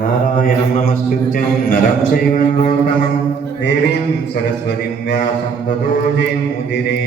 नारायणं नमस्कृत्यं नरं चैव नरोत्तमं देवीं सरस्वतीं व्यासं ततो जयमुदिरे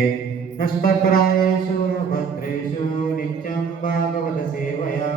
नष्टप्रायेषु भद्रेषु नित्यं भागवतसेवया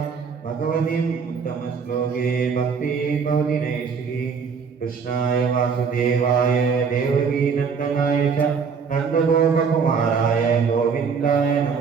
भगवतीम् उत्तमश्लोके भक्ति भवति नैष्टिकी कृष्णाय वासुदेवाय देवकीनन्दनाय च नन्दगोपकुमाराय, गोविन्दाय नमः।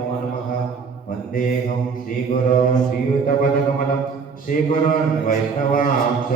దేహం శ్రీగురో శ్రీయుతపదకమలం శ్రీగురోన్ వైష్ణవాంశ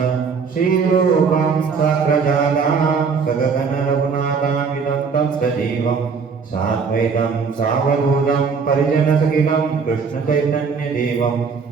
శ్రీరూపం సగ్రజాలాం సగగన రఘునాథామిదం సజీవం సాద్వైతం సావధూతం పరిజనసఖిలం కృష్ణ చైతన్య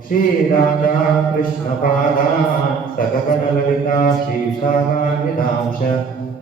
శ్రీరాధా కృష్ణపాదాన్ సగగన లలితా శ్రీశాఖాన్వితాంశ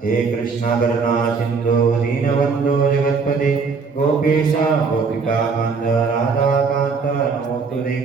हे कृष्ण करुणा सिन्धो दीनबन्धो जगत्पते गोपेश गोपिका कान्त राधाकान्त नमोऽस्तु ते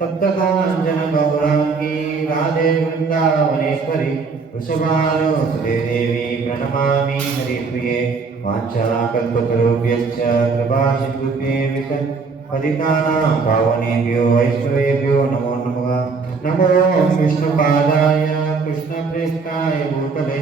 तप्तकाञ्चन गौराङ्गी राधे वृन्दावनेश्वरि वृषभानुसुते देवी प्रणमामि हरिप्रिये वाञ्छाकल्पतरुभ्यश्च कृपासिन्धुभ्येव च पतितानां पावनेभ्यो वैष्णवेभ्यो नमो नमः नमो विष्णुपादाय कृष्णप्रेष्ठाय भूतले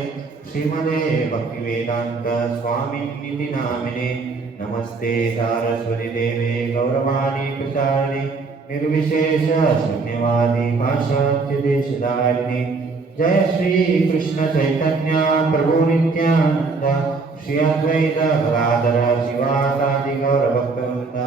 श्रीमदे भक्तिवेदान्त स्वामिनिति नामिने। नमस्ते सारस्वती देवे, गौरवाणी प्रचारिणे, निर्विशेष शून्यवादी भाषात्यदेशधारिणे जय श्री कृष्ण चैतन्य प्रभु नित्यानंद श्री अद्वैत गदाधर शिवासादि गौरभक्तवृंद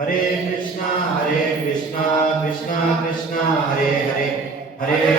हरे कृष्णा हरे कृष्णा कृष्णा कृष्णा, हरे हरे। हरे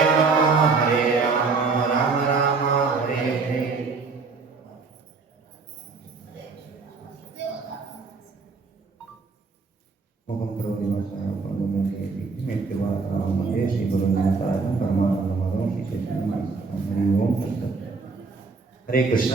ಹರೇ ಕೃಷ್ಣ.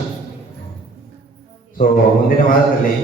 ಸೊ ಮುಂದಿನ ವಾರದಲ್ಲಿ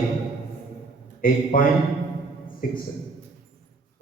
ಏಯ್ಟ್ ಪಾಯಿಂಟ್ ಸಿಕ್ಸ್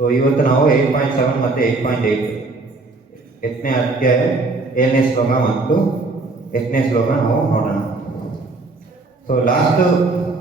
ಸೊ ಇವತ್ತು ನಾವು ಏಯ್ಟ್ ಪಾಯಿಂಟ್ ಸೆವೆನ್ ಮತ್ತು ಏಯ್ಟ್ ಪಾಯಿಂಟ್ ಏಯ್ಟ್ ಎಂಟನೇ ಅಧ್ಯಾಯ ಏಳನೇ ಶ್ಲೋಕ ಮತ್ತು ಎಂಟನೇ ಶ್ಲೋಕ ನಾವು ನೋಡೋಣ. ಸೊ ಲಾಸ್ಟ್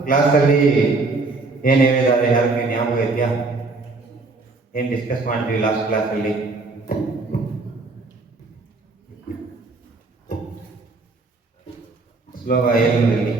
ಕ್ಲಾಸಲ್ಲಿ ಏನು ಹೇಳಿದ್ದಾರೆ, ಯಾರಿಗೆ ಜ್ಞಾಪಕ ಇದೆಯಾ? ಏನು ಡಿಸ್ಕಸ್ ಮಾಡಿದ್ವಿ ಲಾಸ್ಟ್ ಕ್ಲಾಸಲ್ಲಿ ಶ್ಲೋಕ ಏಳರಲ್ಲಿ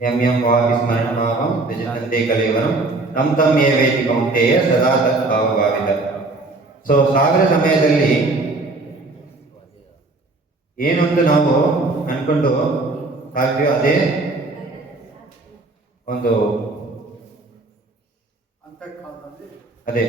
ಎಂ ಎಂ ವಾಪಿ ಸ್ಮರಣಮಾವಂ ಭಜಂತೆ ಕಲಿಯವರಂ ತಮ್ಮ ತಮ್ ಏವೇತಿ ಕೌಂಟೇಯ ಸದಾ ತತ್ ಭಾವಭಾವಿತ ಸೊ ಸಾವಿರ ಸಮಯದಲ್ಲಿ ಏನೊಂದು ನಾವು ಅನ್ಕೊಂಡು ಸಾಗ್ತೀವೋ ಅದೇ ಒಂದು ಅದೇ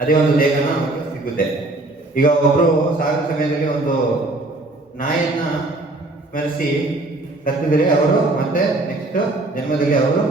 ಅದೇ ಒಂದು ಲೇಖನ ಸಿಗುತ್ತೆ ಈಗ ಒಬ್ರು ಸಾವಿರ ಸಮಯದಲ್ಲಿ ಒಂದು ನಾಯಿಯನ್ನ ಸ್ಮರಿಸಿ ಸತ್ತಿದ್ರೆ ಅವರು ಮತ್ತೆ ನೆಕ್ಸ್ಟ್ ಜನ್ಮದಲ್ಲಿ ಅವರು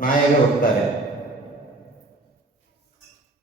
ಮಾಯಾಗೆ ಹೋಗ್ತಾರೆ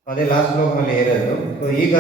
ಅದೇ ಲಾಸ್ಟ್ ಲೋಕಲ್ಲಿ ಇರೋದು ಸೊ ಈಗ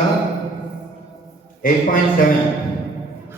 ಏಟ್ ಪಾಯಿಂಟ್ ಸೆವೆನ್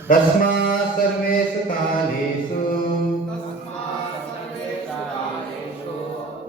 ತಸ್ಮಾ ಸರ್ವೇಸು ಕಾಲೇಶು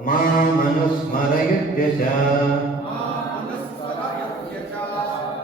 ಮಾಮನುಸ್ಮರಯುತ್ಯ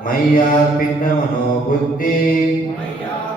ಮಯ್ಯಾರ್ಪಿತ ಮಯ್ಯಾರ್ಪಿತಮನೋ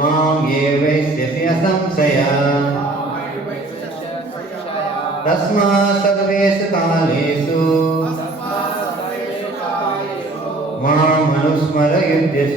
माम ये वैश्यस्य संशय तस्मा सर्वेषु कालेषु मामनुस्मर युध्यश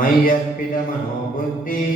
मय्यर्पितमनोबुद्धि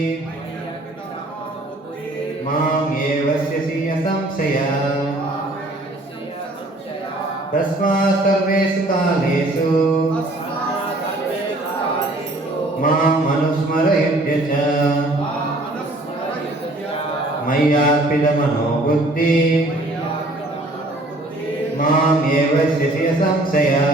माम् ये वश्यसि असंशय तस्मात् सर्वेषु कालेषु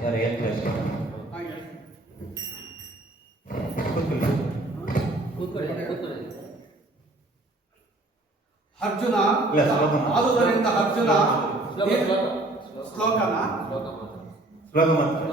ಯಾರು ಏನು ಪ್ರಶ್ನೆ ಅರ್ಜುನ ಇಲ್ಲ, ಶ್ಲೋಕ. ಆದುದರಿಂದ ಅರ್ಜುನ ಶ್ಲೋಕ, ಏ- ಶ್ಲೋಕ. ಶ್ಲೋಕನ? ಶ್ಲೋಕ ಮಾತ್ರ.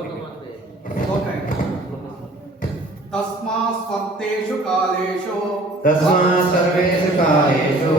तस्मास्वर्तेषु कालेषु। तस्मात्सर्वेषु कालेषु।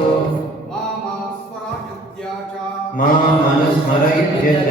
मामनुस्मर इत्या च। माम् अनुस्मर इत्य च।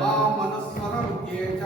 माम् अनुस्मर इत्ये च।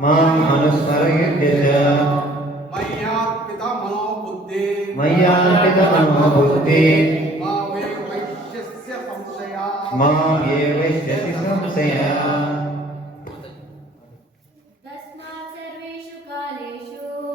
माम् अनुस्मर इत्य च। मय्यार्पितमनोबुद्धि। मय्यार्पितमनोबुद्धि। मा मे वैश्यस्य संशया। मा मे वैश्यसि संशया।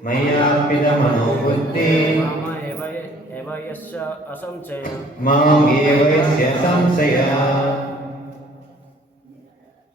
मनबुद्धिर् मय्यार्पितमनो बुद्धिः मम एव एव यस्य असंशय मां ये वैश्य संशय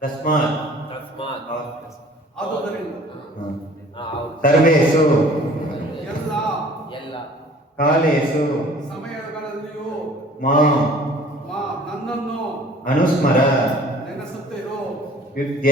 तस्मात् ತಸ್ಮಾತ್ ಆದುದರಿಂದ ಆ, ಹೌದು. ಸರ್ವೇಷು ಎಲ್ಲ ಎಲ್ಲ ಕಾಲೇಷು ಸಮಯಗಳಲ್ಲಿಯೂ ಮಾಂ ಮಾ ನನ್ನನ್ನು ಅನುಸ್ಮರ ನೆನೆಸುತ್ತಿರು ಯುದ್ಧ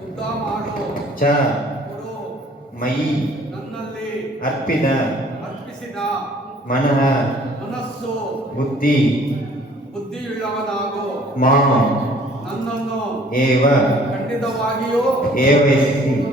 ಯುದ್ಧ ಮಾಡು ಚ ಮಯಿ. ನನ್ನಲ್ಲಿ ಅರ್ಪಿದ ಅರ್ಪಿಸಿದ ಮನಃ. ಮನಸ್ಸು. ಬುದ್ಧಿ. ಬುದ್ಧಿಯುಳ್ಳವನಾಗು. ಮಾಂ. ನನ್ನನ್ನು ಏವ. ಖಂಡಿತವಾಗಿಯೂ ಏವೈಸಿ.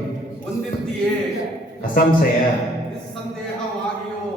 ಹೊಂದಿದ್ದೀಯೇ ಅಸಂಶಯ. ನಿಸ್ಸಂದೇಹವಾಗಿಯೋ.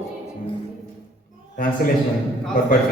ಟ್ರಾನ್ಸ್ಲೇಷನ್ ಪರ್ಪಟ್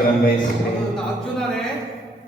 ಅರ್ಜುನನೇ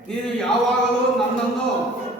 ನೀನು ಯಾವಾಗಲೂ ನನ್ನನ್ನು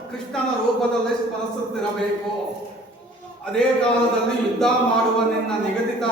ಕೃಷ್ಣನ ರೂಪದಲ್ಲಿ ಸ್ಮರಿಸುತ್ತಿರಬೇಕು. ಅದೇ ಕಾಲದಲ್ಲಿ ಯುದ್ಧ ಮಾಡುವ ನಿನ್ನ ನಿಗದಿತ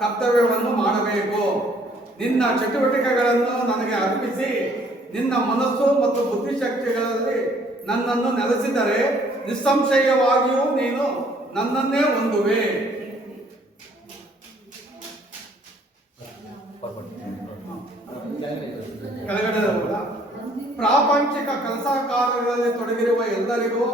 ಕರ್ತವ್ಯವನ್ನು ಮಾಡಬೇಕು. ನಿನ್ನ ಚಟುವಟಿಕೆಗಳನ್ನು ನನಗೆ ಅರ್ಪಿಸಿ, ನಿನ್ನ ಮನಸ್ಸು ಮತ್ತು ಬುದ್ಧಿಶಕ್ತಿಗಳಲ್ಲಿ ನನ್ನನ್ನು ನೆಲೆಸಿದರೆ ನಿಸ್ಸಂಶಯವಾಗಿಯೂ ನೀನು ನನ್ನನ್ನೇ ಹೊಂದುವೆ. ಕೆಳಗಡೆ ಪ್ರಾಪಂಚಿಕ ಕೆಲಸ ಕಾರ್ಯಗಳಲ್ಲಿ ತೊಡಗಿರುವ ಎಲ್ಲರಿಗೂ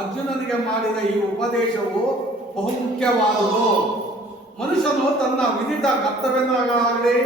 ಅರ್ಜುನನಿಗೆ ಮಾಡಿದ ಈ ಉಪದೇಶವು ಬಹುಮುಖ್ಯವಾದುದು. ಮನುಷ್ಯನು ತನ್ನ ವಿಧಿತ ಕರ್ತವ್ಯಗಳಾಗಲಿ,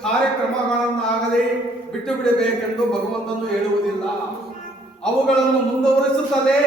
ಕಾರ್ಯಕ್ರಮಗಳನ್ನಾಗಲಿ ಬಿಟ್ಟು ಬಿಡಬೇಕೆಂದು ಭಗವಂತನು ಹೇಳುವುದಿಲ್ಲ. ಅವುಗಳನ್ನು ಮುಂದುವರಿಸುತ್ತಲೇ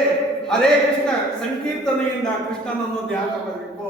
ಹರೇ ಕೃಷ್ಣ ಸಂಕೀರ್ತನೆಯಿಂದ ಕೃಷ್ಣನನ್ನು ಧ್ಯಾನಿಸಬೇಕು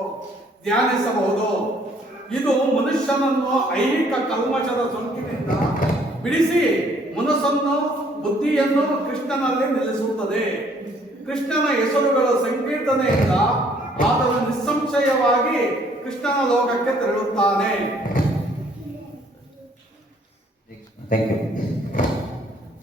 ಧ್ಯಾನಿಸಬಹುದು. ಇದು ಮನುಷ್ಯನನ್ನು ಐಹಿಕ ಕಲ್ಮಶದ ಸೋಂಕಿನಿಂದ ಬಿಡಿಸಿ ಮನಸ್ಸನ್ನು, ಬುದ್ಧಿಯನ್ನು ಕೃಷ್ಣನಲ್ಲಿ ನಿಲ್ಲಿಸುತ್ತದೆ ಕೃಷ್ಣನ ಹೆಸರುಗಳ ಸಂಕೀರ್ತನೆಯಿಂದ ಆತನು ನಿಸ್ಸಂಶಯವಾಗಿ ಕೃಷ್ಣನ ಲೋಕಕ್ಕೆ ತೆರಳುತ್ತಾನೆ. ಥ್ಯಾಂಕ್ ಯು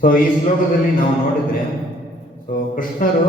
ಸೊ ಈ ಶ್ಲೋಕದಲ್ಲಿ ನಾವು ನೋಡಿದ್ರೆ ಸೊ ಕೃಷ್ಣರು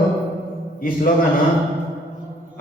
ಈ ಶ್ಲೋಕನ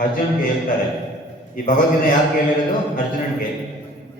ಅರ್ಜುನ್ಗೆ ಹೇಳ್ತಾರೆ. ಈ ಭಗವದ್ಗೀತೆ ಯಾರು ಕೇಳಿರೋದು ಅರ್ಜುನನ್ಗೆ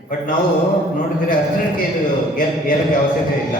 ಬಟ್ ನಾವು ನೋಡಿದ್ರೆ ಅರ್ಜುನನ್ಗೆ ಇದು ಹೇಳ- ಹೇಳಕ್ಕೆ ಅವಶ್ಯಕತೆ ಇಲ್ಲ.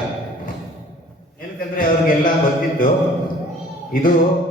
ಏನಂತಂದ್ರೆ ಅವ್ರಿಗೆಲ್ಲ ಗೊತ್ತಿದ್ದು, ಇದು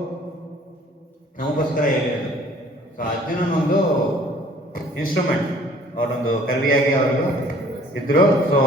ನಮಗೋಸ್ಕರ ಹೇಳಿರೋದು ಸೊ ಅರ್ಜುನನೊಂದು ಇನ್ಸ್ಟ್ರೂಮೆಂಟ್ ಅವರೊಂದು ಕರ್ವಿಯಾಗಿ ಅವರು ಇದ್ದರು ಸೊ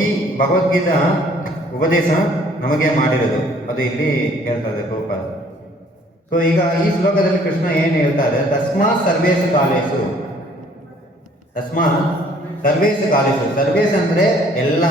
ಈ ಭಗವದ್ಗೀತಾ ಉಪದೇಶ ನಮಗೆ ಮಾಡಿರೋದು. ಅದು ಇಲ್ಲಿ ಹೇಳ್ತಾ ಇದೆ ಗೋಪಾಲ ಸೊ ಈಗ ಈ ಶ್ಲೋಕದಲ್ಲಿ ಕೃಷ್ಣ ಏನು ಹೇಳ್ತಾ ಇದೆ ತಸ್ಮಾತ್ ಸರ್ವೇಶು ಕಾಲೇಸು ತಸ್ಮಾತ್ ಸರ್ವೇಶು ಕಾಲೇಸು ಸರ್ವೇಸ್ ಅಂದ್ರೆ ಎಲ್ಲ.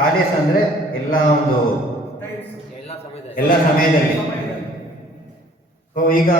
ಕಾಲೇಸ್ ಅಂದ್ರೆ ಎಲ್ಲ ಒಂದು ಎಲ್ಲ ಸಮಯದಲ್ಲಿ. ಎಲ್ಲ ಸಮಯದಲ್ಲಿ. ಸೊ ಈಗ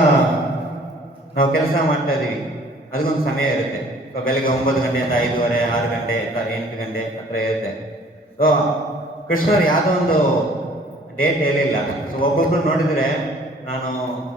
ನಾವು ಕೆಲಸ ಮಾಡ್ತಾ ಇದ್ದೀವಿ. ಅದಕ್ಕೊಂದು ಸಮಯ ಇರುತ್ತೆ. ಸೊ ಬೆಳಗ್ಗೆ ಒಂಬತ್ತು ಗಂಟೆಯಿಂದ ಐದೂವರೆ, ಆರು ಗಂಟೆ ಅಥವಾ ಎಂಟು ಗಂಟೆ ಹತ್ರ ಇರುತ್ತೆ. ಸೊ ಕೃಷ್ಣರು ಯಾವುದೋ ಒಂದು ಡೇಟ್ ಹೇಳಿಲ್ಲ. ಸೊ ಒಬ್ಬೊಬ್ರು ನೋಡಿದ್ರೆ ನಾನು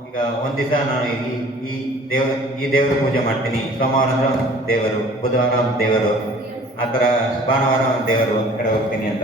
ಈಗ ಒಂದು ದಿವಸ ನಾನು ಈ ಈ ದೇವ, ಈ ದೇವರ ಪೂಜೆ ಮಾಡ್ತೀನಿ. ಸೋಮವಾರ ಅಂದ್ರೆ ದೇವರು, ಬುಧವಾರ ದೇವರು, ಆ ಥರ ಭಾನುವಾರ ದೇವರು ಕಡೆ ಹೋಗ್ತೀನಿ ಅಂತ.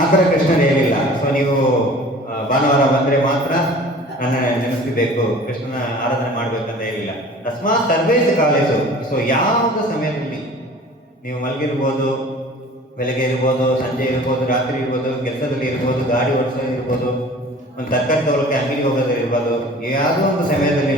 ಆ ಥರ ಕೃಷ್ಣರು ಹೇಳಿಲ್ಲ. ಸೊ ನೀವು ಭಾನುವಾರ ಬಂದರೆ ಮಾತ್ರ ನನ್ನ ನೆನಪಿಬೇಕು ಕೃಷ್ಣನ ಆರಾಧನೆ ಮಾಡಬೇಕಂತ ಹೇಳಿಲ್ಲ ತಸ್ಮಾತ್ ಸರ್ವೇಸ ಕಾಲೇಜು ಸೊ ಯಾವುದು ಸಮಯದಲ್ಲಿ? ನೀವು ಮಲಗಿರ್ಬೋದು, ಬೆಳಗ್ಗೆ ಇರ್ಬೋದು, ಸಂಜೆ ಇರ್ಬೋದು, ರಾತ್ರಿ ಇರ್ಬೋದು, ಕೆಲಸದಲ್ಲಿ ಇರ್ಬೋದು, ಗಾಡಿ ಓಡಿಸೋದು ಇರ್ಬೋದು, ಒಂದು ತರಕಾರಿ ತಗೊಳಕ್ಕೆ ಅಂಗಡಿಗೆ ಹೋಗೋದು ಇರ್ಬೋದು, ಯಾವುದೋ ಒಂದು ಸಮಯದಲ್ಲಿ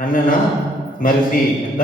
ನನ್ನನ್ನು ಸ್ಮರಿಸಿ ಅಂತ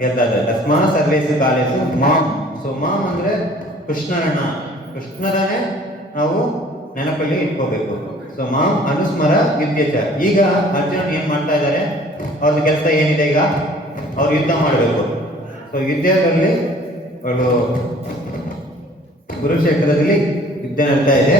ಹೇಳ್ತಾ ಇದ್ದಾರೆ. ಸರ್ವೇಸ ಕಾಲೇಜು ಮಾಮ್ ಸೊ ಮಾಮ್ ಅಂದ್ರೆ ಕೃಷ್ಣರನ್ನ ಕೃಷ್ಣನೇ ನಾವು ನೆನಪಲ್ಲಿ ಇಟ್ಕೋಬೇಕು. ಸೊ ಮಾ ಅನುಸ್ಮರ ವಿದ್ಯಚ ಈಗ ಅರ್ಜುನ್ ಏನ್ ಮಾಡ್ತಾ ಇದ್ದಾರೆ ಅವ್ರದ್ದು ಕೆಲಸ ಏನಿದೆ ಈಗ? ಅವ್ರು ಯುದ್ಧ ಮಾಡಬೇಕು. ಸೊ ಯುದ್ಧದಲ್ಲಿ ಅವಳು ಕುರುಕ್ಷೇತ್ರದಲ್ಲಿ ಯುದ್ಧ ನಡೀತಾ ಇದೆ.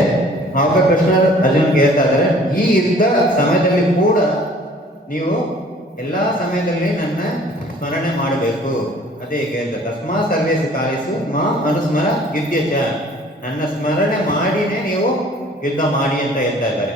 ಆವಾಗ ಕೃಷ್ಣ ಅರ್ಜುನ್ಗೆ ಹೇಳ್ತಾ ಇದ್ದಾರೆ ಈ ಯುದ್ಧ ಸಮಯದಲ್ಲಿ ಕೂಡ ನೀವು ಎಲ್ಲ ಸಮಯದಲ್ಲಿ ನನ್ನ ಸ್ಮರಣೆ ಮಾಡಬೇಕು. ಅದೇ ಕೇಳ್ತಾರೆ ತಸ್ಮಾ ಸರ್ವೇಸು ಕಾಲಿಸು ಮಾ ಅನುಸ್ಮರ ಯುದ್ಧ ಚ ನನ್ನ ಸ್ಮರಣೆ ಮಾಡಿನೇ ಯುದ್ಧ ಮಾಡಿ ಅಂತ ಹೇಳ್ತಾ ಇದ್ದಾರೆ.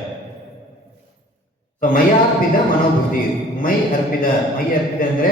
ಸೊ ಮೈ ಅರ್ಪಿದ ಮನೋಬುದ್ಧಿ ಮೈ ಅರ್ಪಿದ ಮೈ ಅರ್ಪಿದ ಅಂದ್ರೆ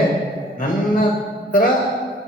ನನ್ನ ಹತ್ರ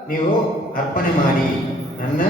ನೀವು ಅರ್ಪಣೆ ಮಾಡಿ, ನನ್ನ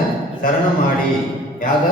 ಶರಣ ಮಾಡಿ, ಯಾವ್ದ?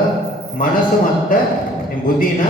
ಮನಸ್ಸು ಮತ್ತು ನಿಮ್ಮ ಬುದ್ಧಿನ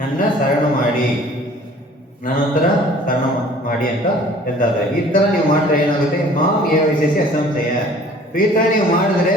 ನನ್ನ ಶರಣ ಮಾಡಿ, ನನ್ನ ಹತ್ರ ಶರಣ ಮಾಡಿ ಅಂತ ಹೇಳ್ತಾ ಇದ್ದಾರೆ. ಈ ಥರ ನೀವು ಮಾಡಿದ್ರೆ ಏನಾಗುತ್ತೆ? ಮಾಂ ಏ ವಿಶೇಷ ಅಸಂಶಯ ಈ ಥರ ನೀವು ಮಾಡಿದ್ರೆ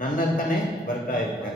ನನ್ನ ಹತ್ರನೇ ಬರ್ತಾ ಇರುತ್ತೆ ಸೊ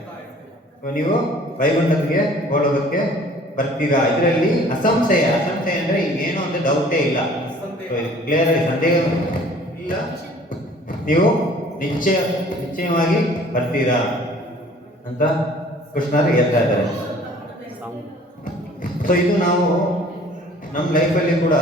ನೀವು ವೈಗುಂಠಕ್ಕೆ ಹೋಗೋದಕ್ಕೆ ಬರ್ತೀರಾ? ಇದರಲ್ಲಿ ಅಸಂಶಯ. ಅಸಂಶಯ ಅಂದ್ರೆ ಏನೋ ಒಂದು ಡೌಟೇ ಇಲ್ಲ. ಕ್ಲಿಯರ್ ಆಗಿ ಸಂದೇಹ ಇಲ್ಲ. ನೀವು ನಿಶ್ಚಯ ನಿಶ್ಚಯವಾಗಿ ಬರ್ತೀರಾ ಅಂತ ಕೃಷ್ಣರು ಹೇಳ್ತಾ ಇದ್ದಾರೆ. ಸೊ ಇದು ನಾವು ನಮ್ಮ ಲೈಫಲ್ಲಿ ಕೂಡ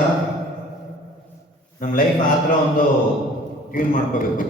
ನಮ್ಮ ಲೈಫ್ ಆ ಥರ ಒಂದು ಟ್ಯೂನ್ ಮಾಡ್ಕೋಬೇಕು.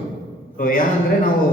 ಸೊ ಏನಂದರೆ ನಾವು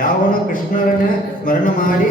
ಯಾವನು ಕೃಷ್ಣರನ್ನೇ ಸ್ಮರಣ ಮಾಡಿ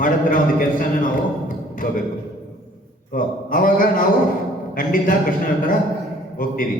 ಮಾಡಿದ್ರೆ ಒಂದು ಕೆಲಸನ ನಾವು ಹೋಗ್ಬೇಕು ಆವಾಗ ನಾವು ಖಂಡಿತ ಕೃಷ್ಣನ ಹತ್ರ ಹೋಗ್ತೀವಿ.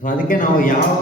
ಸೊ ಅದಕ್ಕೆ ನಾವು ಯಾವ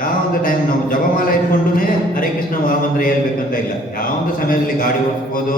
ಯಾವ ಒಂದು ಟೈಮ್ ನಾವು ಜಪಮಾಲ ಇಟ್ಕೊಂಡು ಹರೇ ಕೃಷ್ಣ ಮಹಾಮಂತ್ರ ಹೇಳ್ಬೇಕಂತ ಇಲ್ಲ. ಯಾವ ಒಂದು ಸಮಯದಲ್ಲಿ ಗಾಡಿ ಓಡಿಸ್ಬೋದು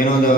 ಏನೋ ಒಂದು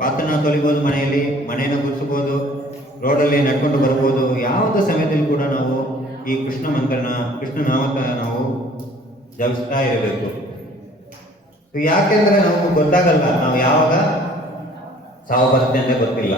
ಪಾತ್ರನ ತೊಳಿಬೋದು ಮನೆಯಲ್ಲಿ, ಮನೆಯನ್ನು ಗುಡಿಸ್ಬೋದು, ರೋಡಲ್ಲಿ ನಡ್ಕೊಂಡು ಬರ್ಬೋದು, ಯಾವುದೇ ಸಮಯದಲ್ಲಿ ಕೂಡ ನಾವು ಈ ಕೃಷ್ಣ ಮಂತ್ರನ, ಕೃಷ್ಣ ನಾಮಕ ನಾವು ಜಪಿಸ್ತಾ ಇರಬೇಕು. ಯಾಕೆಂದ್ರೆ ನಮಗೆ ಗೊತ್ತಾಗಲ್ಲ, ನಾವು ಯಾವಾಗ ಸಾವು ಬರುತ್ತೆ ಅಂತ ಗೊತ್ತಿಲ್ಲ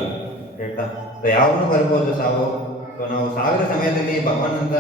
ಹೇಳ್ತಾ ಸೊ ಯಾವನು ಬರ್ಬೋದು ಸಾವು. ಸೊ ನಾವು ಸಾವಿರ ಸಮಯದಲ್ಲಿ ಭಗವಾನ್ ಅಂತ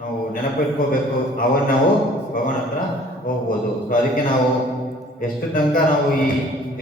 ನಾವು ನೆನಪಿಟ್ಕೋಬೇಕು ಅವಾಗ ನಾವು ಭಗವಾನ್ ಹತ್ರ ಹೋಗ್ಬೋದು. ಸೊ ಅದಕ್ಕೆ ನಾವು ಎಷ್ಟು ತನಕ ನಾವು ಈ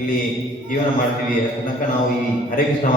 ಇಲ್ಲಿ ಜೀವನ ಮಾಡ್ತೀವಿ, ಅಷ್ಟು ತನಕ ನಾವು ಈ ಹರೇ ಕೃಷ್ಣ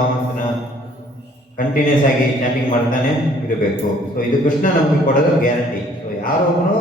ಕಂಟಿನ್ಯೂಸ್ ಆಗಿ ಚಾಟಿಂಗ್ ಮಾಡ್ತಾನೆ ಇರಬೇಕು. ಸೊ ಇದು ಕೃಷ್ಣ ನಮಗೆ ಕೊಡೋದು ಗ್ಯಾರಂಟಿ ಸೊ ಯಾರೊಬ್ಬನು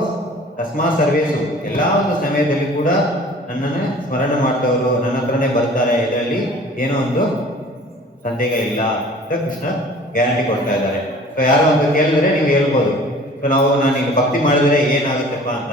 ತಸ್ಮಾ ಸರ್ವೇಸು ಎಲ್ಲ ಒಂದು ಸಮಯದಲ್ಲಿ ಕೂಡ ನನ್ನನ್ನು ಸ್ಮರಣೆ ಮಾಡ್ತವರು ನನ್ನ ಹತ್ರನೇ ಬರ್ತಾರೆ ಇದರಲ್ಲಿ ಏನೋ ಒಂದು ಸಂದೇಹ ಇಲ್ಲ ಅಂತ ಕೃಷ್ಣ ಗ್ಯಾರಂಟಿ ಕೊಡ್ತಾ ಇದ್ದಾರೆ. ಸೊ ಯಾರೋ ಒಂದು ಕೇಳಿದ್ರೆ ನೀವು ಹೇಳ್ಬೋದು. ಸೊ ನಾವು ನಾನು ಈಗ ಭಕ್ತಿ ಮಾಡಿದ್ರೆ ಏನಾಗುತ್ತಪ್ಪ ಅಂತ.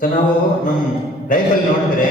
ಸೊ ನಾವು ನಮ್ಮ ಲೈಫಲ್ಲಿ ನೋಡಿದ್ರೆ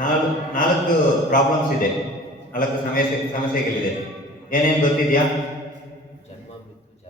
ನಾಲ್ಕು ನಾಲ್ಕು ಪ್ರಾಬ್ಲಮ್ಸ್ ಇದೆ. ನಾಲ್ಕು ಸಮಸ್ಯೆ ಸಮಸ್ಯೆಗಳಿದೆ. ಏನೇನು ಗೊತ್ತಿದೆಯಾ?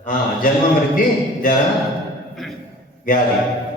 ಹಾಂ ಜನ್ಮ ಮೃತಿ ಜನ ವ್ಯಾಧಿ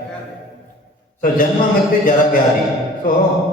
ಸೊ ಜನ್ಮ ಮತ್ತೆ ಜರ ಸೊ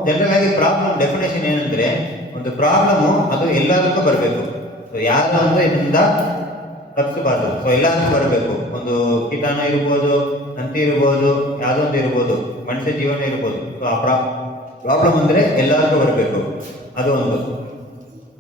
ಜನರಲ್ ಆಗಿ ಪ್ರಾಬ್ಲಮ್ ಡೆಫಿನೇಷನ್ ಏನಂದ್ರೆ, ಒಂದು ಪ್ರಾಬ್ಲಮ್ ಅದು ಎಲ್ಲದಕ್ಕೂ ಬರಬೇಕು. ಸೊ ಯಾರು ಅಂದ್ರೆ ಇದರಿಂದ ತಪ್ಪಿಸಬಾರ್ದು ಸೊ ಎಲ್ಲದಕ್ಕೂ ಬರಬೇಕು. ಒಂದು ಕೀಟಾಣ ಇರ್ಬೋದು, ಹಂತಿ ಇರ್ಬೋದು ಯಾವ್ದೊಂದು ಇರ್ಬೋದು, ಮನುಷ್ಯ ಜೀವನ ಇರ್ಬೋದು. ಸೊ ಆ ಪ್ರಾಬ್ಲಮ್ ಅಂದ್ರೆ ಎಲ್ಲದಕ್ಕೂ ಬರಬೇಕು. ಅದು ಒಂದು.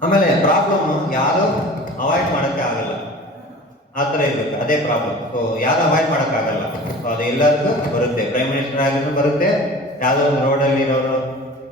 ಆಮೇಲೆ ಪ್ರಾಬ್ಲಮ್ ಯಾರು ಅವಾಯ್ಡ್ ಮಾಡೋಕ್ಕೆ ಆಗಲ್ಲ. ಆ ಥರ ಇರಬೇಕು. ಅದೇ ಪ್ರಾಬ್ಲಮ್ ಸೊ ಯಾರು ಅವಾಯ್ಡ್ ಮಾಡೋಕ್ಕಾಗಲ್ಲ. ಸೊ ಅದು ಎಲ್ಲರಿಗೂ ಬರುತ್ತೆ. ಪ್ರೈಮ್ ಮಿನಿಸ್ಟರ್ ಆಗಿದ್ರು ಬರುತ್ತೆ. ಯಾವುದೋ ಒಂದು ರೋಡಲ್ಲಿ ಇರೋರು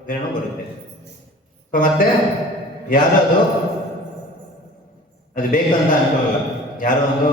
ಇದ್ರೂ ಬರುತ್ತೆ. ಸೊ ಮತ್ತೆ ಯಾರು ಅದು ಅದು ಬೇಕು ಅಂತ ಅನ್ಕೊಳ್ಳಲ್ಲ. ಯಾರೋ ಒಂದು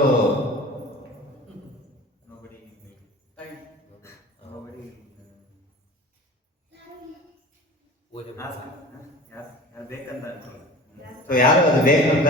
ಸೊ ಯಾರು ಅದು ಬೇಕಂತ ಅಂತ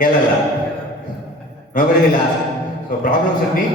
ಕೇಳಲ್ಲ. ನೋಬಡಿ ಇಲ್ಲ. ಸೊ ಪ್ರಾಬ್ಲಮ್ಸ್ ಇರ್ನಿ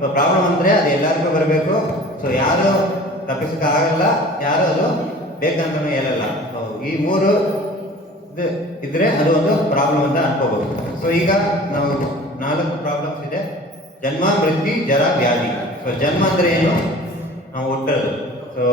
ಸೊ ಪ್ರಾಬ್ಲಮ್ ಅಂದರೆ ಅದು ಎಲ್ಲರಿಗೂ ಬರಬೇಕು. ಸೊ ಯಾರು ತಪ್ಪಿಸೋಕ್ಕಾಗಲ್ಲ ಯಾರು ಅದು ಬೇಕಂತನೂ ಹೇಳಲ್ಲ. ಸೊ ಈ ಮೂರು ಇದು ಇದ್ರೆ ಅದು ಒಂದು ಪ್ರಾಬ್ಲಮ್ ಅಂತ ಅನ್ಕೋಬಹುದು. ಸೊ ಈಗ ನಾವು ನಾಲ್ಕು ಪ್ರಾಬ್ಲಮ್ಸ್ ಇದೆ. ಜನ್ಮ, ಮೃತ್ಯು, ಜರ, ವ್ಯಾಧಿ. ಸೊ ಜನ್ಮ ಅಂದ್ರೆ ಏನು? ನಾವು ಹುಟ್ಟೋದು ಸೊ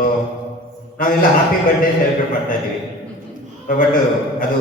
ನಾವೆಲ್ಲ ಹ್ಯಾಪಿ ಬರ್ಡೇ ಸೆಲೆಬ್ರೇಟ್ ಮಾಡ್ತಾ ಇದ್ದೀವಿ. ಬಟ್ ಅದು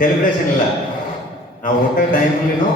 ಸೆಲೆಬ್ರೇಷನ್ ಇಲ್ಲ. ನಾವು ಹುಟ್ಟೋ ಟೈಮಲ್ಲಿನೂ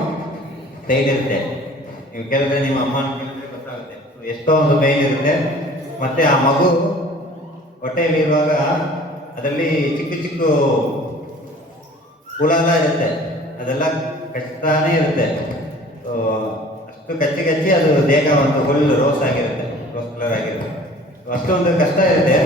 ಪೈನ್ ಇರುತ್ತೆ ನೀವು ಕೇಳಿದ್ರೆ ನಿಮ್ಮ ಅಮ್ಮನ ಕೇಳಿದ್ರೆ ಗೊತ್ತಾಗುತ್ತೆ. ಎಷ್ಟೋ ಒಂದು ಪೈನ್ ಇರುತ್ತೆ ಮತ್ತೆ ಆ ಮಗು ಹೊಟ್ಟೆಯಲ್ಲಿ ಇರುವಾಗ ಅದರಲ್ಲಿ ಚಿಕ್ಕ ಚಿಕ್ಕ ಹುಳ ಇರುತ್ತೆ. ಅದೆಲ್ಲ ಕಚ್ತಾನೆ ಇರುತ್ತೆ. ಅಷ್ಟು ಕಚ್ಚಿ ಕಚ್ಚಿ ಅದು ದೇಹ ಒಂದು ಫುಲ್ ರೋಸ್ ಆಗಿರುತ್ತೆ. ರೋಸ್ ಕಲರ್ ಆಗಿರುತ್ತೆ. ಅಷ್ಟು ಅಷ್ಟೊಂದು ಕಷ್ಟ ಇರುತ್ತೆ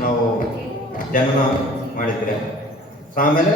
ನಾವು ಜನನ ಮಾಡಿದರೆ. ಆಮೇಲೆ,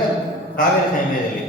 ಸಾವಿರ ಸಮಯದಲ್ಲಿ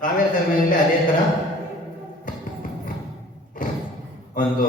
ಸಾವಿರ ಸಮಯದಲ್ಲಿ ಅದೇ ಥರ ಒಂದು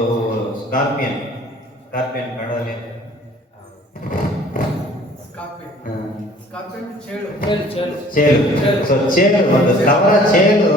ಸ್ಕಾರ್ಪಿಯನ್ ಸ್ಕಾರ್ಪಿಯನ್ ಚೇಳು. ಸೊ ಚೇಳು. ಒಂದು ಸಾವಿರ ಚೇಳು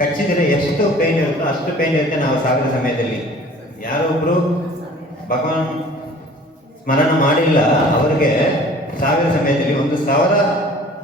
ಕಚ್ಚಿದ್ರೆ ಎಷ್ಟು ಪೇನ್ ಇರುತ್ತೋ ಅಷ್ಟು ಪೇನ್ ಇರುತ್ತೆ ನಾವು ಸಾವಿರ ಸಮಯದಲ್ಲಿ. ಯಾರೊಬ್ರು ಭಗವಾನ್ ಸ್ಮರಣ ಮಾಡಿಲ್ಲ ಅವರಿಗೆ ಸಾವಿರ ಸಮಯದಲ್ಲಿ ಒಂದು ಸಾವಿರ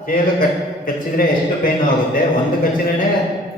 ಚೇಳು ಕಚ್ ಕಚ್ಚಿದ್ರೆ ಎಷ್ಟು ಪೇನ್ ಆಗುತ್ತೆ? ಒಂದು ಕಚ್ಚಿದ್ರೆ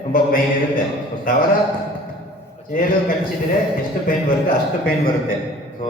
ತುಂಬಾ ಪೈನ್ ಇರುತ್ತೆ. ಸೊ ಸಾವಿರ ಚೇಳು ಕಚ್ಚಿದ್ರೆ ಎಷ್ಟು ಪೇನ್ ಬರುತ್ತೆ, ಅಷ್ಟು ಪೇನ್ ಬರುತ್ತೆ. ಸೊ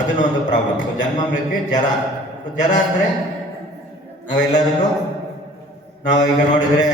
ಅದನ್ನು ಒಂದು ಪ್ರಾಬ್ಲಮ್ ಸೊ ಜನ್ಮ ಮೃತ್ಯು ಜ್ವರ. ಸೊ ಜ್ವರ ಅಂದರೆ ನಾವೆಲ್ಲದನ್ನು, ನಾವು ಈಗ ನೋಡಿದರೆ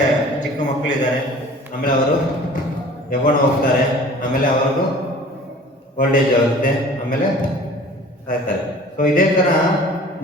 ಚಿಕ್ಕ ಮಕ್ಕಳಿದ್ದಾರೆ. ಆಮೇಲೆ ಅವರು ಎಬ್ಬಣ ಹೋಗ್ತಾರೆ. ಆಮೇಲೆ ಅವ್ರಿಗೂ ಓಲ್ಡ್ ಏಜ್ ಆಗುತ್ತೆ. ಆಮೇಲೆ ಸಾಯ್ತಾರೆ. ಸೊ ಇದೇ ಥರ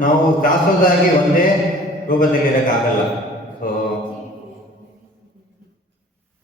ನಾವು ಶಾಶ್ವತವಾಗಿ ಒಂದೇ ರೂಪದಲ್ಲಿ ಇರೋಕ್ಕಾಗಲ್ಲ. ಸೊ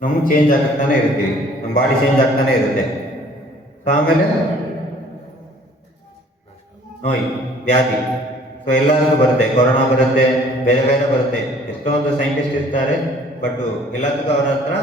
ನಮ್ಗೆ ಚೇಂಜ್ ಆಗುತ್ತಾನೆ ಇರ್ತೀವಿ. ಬಾಡಿ ಚೇಂಜ್ ಆಗ್ತಾನೆ ಇರುತ್ತೆ. ಸೊ ಆಮೇಲೆ ನೋಯ್, ವ್ಯಾಧಿ. ಸೊ ಎಲ್ಲದಕ್ಕೂ ಬರುತ್ತೆ. ಕೊರೋನಾ ಬರುತ್ತೆ, ಬೇರೆ ಬೇರೆ ಬರುತ್ತೆ. ಎಷ್ಟೊಂದು ಸೈಂಟಿಸ್ಟ್ ಇರ್ತಾರೆ ಬಟ್ ಎಲ್ಲದಕ್ಕೂ ಅವರ ಹತ್ರ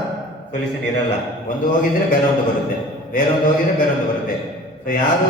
ಸೊಲ್ಯೂಷನ್ ಇರಲ್ಲ. ಒಂದು ಹೋಗಿದ್ರೆ ಬೇರೊಂದು ಬರುತ್ತೆ. ಬೇರೊಂದು ಹೋಗಿದ್ರೆ ಬೇರೊಂದು ಬರುತ್ತೆ. ಸೊ ಯಾರು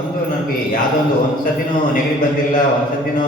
ಒಂದು ನಮಗೆ ಯಾವ್ದೊಂದು ಒಂದು ಒಂದು ಸತಿನೂ ನೆಗಡಿ ಬಂದಿಲ್ಲ, ಒಂದು ಸತಿನೂ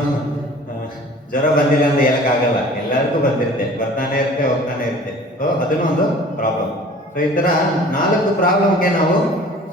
ಜ್ವರ ಬಂದಿಲ್ಲ ಅಂತ ಹೇಳಕ್ಕಾಗಲ್ಲ. ಎಲ್ಲರಿಗೂ ಬಂದಿರುತ್ತೆ. ಬರ್ತಾನೆ ಇರುತ್ತೆ, ಹೋಗ್ತಾನೆ ಇರುತ್ತೆ. ಸೊ ಅದನ್ನು ಒಂದು ಪ್ರಾಬ್ಲಮ್ ಸೊ ಈ ಥರ ನಾಲ್ಕು ಪ್ರಾಬ್ಲಮ್ಗೆ ನಾವು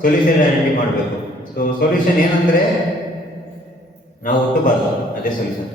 ಸೊಲ್ಯೂಷನ್ ಐಡೆಂಟಿ ಮಾಡಬೇಕು. ಸೊ ಸೊಲ್ಯೂಷನ್ ಏನಂದ್ರೆ ನಾವು ಹುಟ್ಟಬಾರ್ದು, ಅದೇ ಸೊಲ್ಯೂಷನ್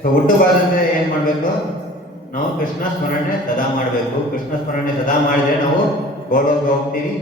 ಸೊ ಹುಟ್ಟಬಾರ್ದು ಅಂದರೆ ಏನು ಮಾಡಬೇಕು? ನಾವು ಕೃಷ್ಣ ಸ್ಮರಣೆ ಸದಾ ಮಾಡಬೇಕು. ಕೃಷ್ಣ ಸ್ಮರಣೆ ಸದಾ ಮಾಡಿದ್ರೆ ನಾವು ಗೋಲೋಕ ಹೋಗ್ತೀವಿ.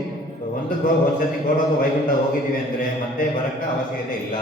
ಒಂದು ಗೋ ಒಂದ್ಸತಿ ಗೋಲೋಕ ವೈಕುಂಠ ಹೋಗಿದ್ದೀವಿ ಅಂದ್ರೆ ಮತ್ತೆ ಬರೋಕ್ಕೆ ಅವಶ್ಯಕತೆ ಇಲ್ಲ.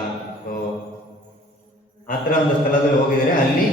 ಸೊ ಆ ಥರ ಒಂದು ಸ್ಥಳದಲ್ಲಿ ಹೋಗಿದರೆ ಅಲ್ಲಿ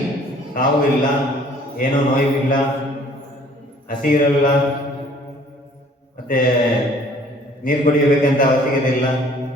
ಸಾವು ಇಲ್ಲ, ಏನೋ ನೋವು ಇಲ್ಲ ಹಸಿ ಇರಲ್ಲ. ಮತ್ತೆ ನೀರು ಕುಡಿಯಬೇಕಂತ ಅವಶ್ಯಕತೆ ಇಲ್ಲ,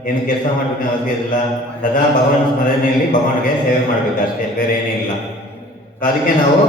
ಏನು ಕೆಲಸ ಮಾಡಬೇಕಂತ ಅವಶ್ಯಕತೆ ಇಲ್ಲ. ಸದಾ ಭಗವಾನ್ ಸ್ಮರಣೆಯಲ್ಲಿ ಭಗವಾನ್ಗೆ ಸೇವೆ ಮಾಡಬೇಕು ಬೇರೆ ಏನೇ ಇಲ್ಲ. ಅದಕ್ಕೆ ನಾವು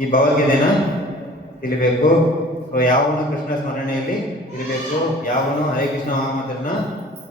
ಈ ಭಗವದ್ಗೀತೆನ ತಿಳಿಬೇಕು. ಯಾವನು ಕೃಷ್ಣ ಸ್ಮರಣೆಯಲ್ಲಿ ಇರಬೇಕು, ಯಾವನು ಹರೇ ಕೃಷ್ಣ ಮಹಾಮಂತ್ರನ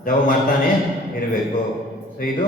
ಜವ ಮಾಡ್ತಾನೆ ಇರಬೇಕು. ಸೊ ಇದು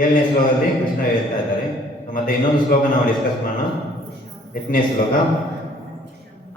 ಏಳನೇ ಶ್ಲೋಕದಲ್ಲಿ ಕೃಷ್ಣ ಹೇಳ್ತಾ ಇದ್ದಾರೆ. ಮತ್ತೆ ಇನ್ನೊಂದು ಶ್ಲೋಕ ನಾವು ಡಿಸ್ಕಸ್ ಮಾಡೋಣ. ಎಂಟನೇ ಶ್ಲೋಕ.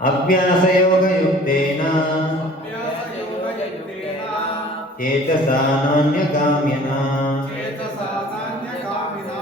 ಅಭ್ಯಾಸ ಯೋಗ ಯುಕ್ತೇನ ಅಭ್ಯಾಸಯೋಗಯುಕ್ತೇನ ಚೇತಸಾ ನಾನ್ಯಗಾಮ್ಯನ ಚೇತಸಾ ನಾನ್ಯಗಾಮಿನಾ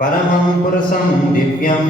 ಪರಮಂ ಪುರುಷಂ ದಿವ್ಯಂ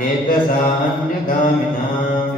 चेतसा अन्यगामिनां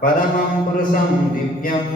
परमं पुरुषं दिव्यं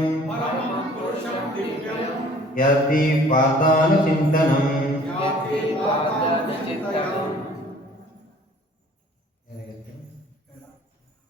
याति पातालचिन्तनम्।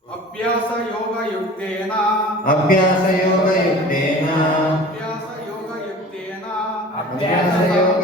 अभ्यासयोगयुक्तेन। अभ्यासयोगयुक्तेन। अभ्यासयोगयुक्तेन। अभ्यासयोग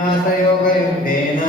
ज्ञातयोगयुक्तेन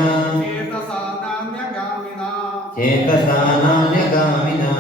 चेतसानान्यगामिना।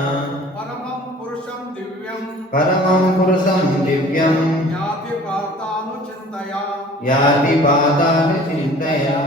परमं पुरुषं दिव्यं। परमं पुरुषं दिव्यं। याति पातानुचिन्तया याति पातानुचिन्तया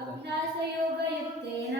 अभ्यासयोगयुक्तेन।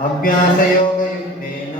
अभ्यासयोगयुक्तेन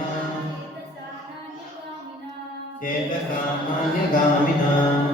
चेतसानान्यगामिना।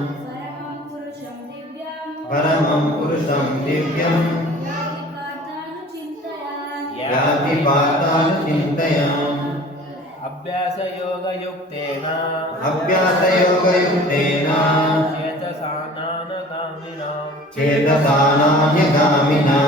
परमं पुरुषं दिव्यं याति पातालचिन्तयाम् अभ्यासयोगयुक्तेन। अभ्यासयोगयुक्तेन। चेतसानानगामिनां चेतसानान्यगामिना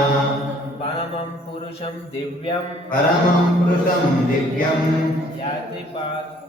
परमं पुरुषं दिव्यं परमं पुरुषं दिव्यं याति पात्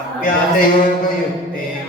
अभ्यासयोगयुक्तेन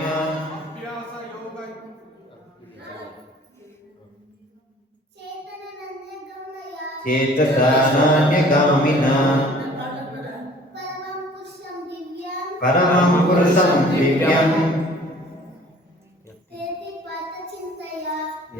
चेतसानान्यकामिना परमं पुरुषं दिव्यम्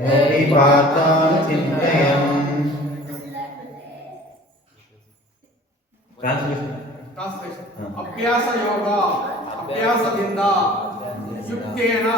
यदि पातालचिन्तयम् Translation. Translation. Abhyasa yoga. ಅಭ್ಯಾಸದಿಂದ ಯುಕ್ತೇನ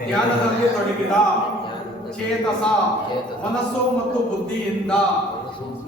ಧ್ಯಾನದಲ್ಲಿ ತೊಡಗಿದ ಚೇತಸ, ಮನಸ್ಸು ಮತ್ತು ಬುದ್ಧಿಯಿಂದ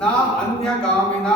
ನಾ ಅನ್ಯಗಾಮಿನ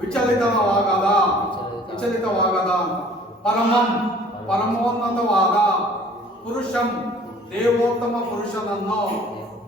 ವಿಚಲಿತವಾಗದ ವಿಚಲಿತವಾಗದ ಪರಮಂ ಪರಮೋನ್ನತವಾದ ಪುರುಷಂ ದೇವೋತ್ತಮ ಪುರುಷನನ್ನು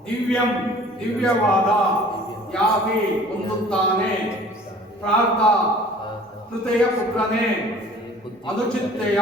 ದಿವ್ಯಂ ದಿವ್ಯವಾದ ಯಾವಿ ಹೊಂದುತ್ತಾನೆ ಪ್ರಾರ್ಥ, ಕೃತೆಯ ಪುತ್ರನೇ. ಅನುಚಿತ್ತೆಯ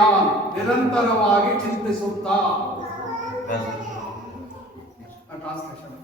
ನಿರಂತರವಾಗಿ ಚಿಂತಿಸುತ್ತಾ. ಟ್ರಾನ್ಸ್ಲೇಷನ್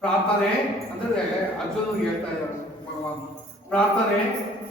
ಪ್ರಾರ್ಥನೆ ಅಂದ್ರೆ ಅರ್ಜುನ್ ಹೇಳ್ತಾ ಇದ್ದಾರೆ ಭಗವಾನ್. ಪ್ರಾರ್ಥನೆ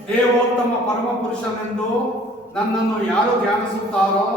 ದೇವೋತ್ತಮ ಪರಮ ಪುರುಷನೆಂದು ನನ್ನನ್ನು ಯಾರು ಧ್ಯಾನಿಸುತ್ತಾರೋ,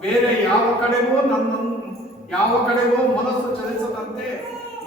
ಬೇರೆ ಯಾವ ಕಡೆಗೂ ನನ್ನನ್ನು, ಯಾವ ಕಡೆಗೂ ಮನಸ್ಸು ಚಲಿಸದಂತೆ,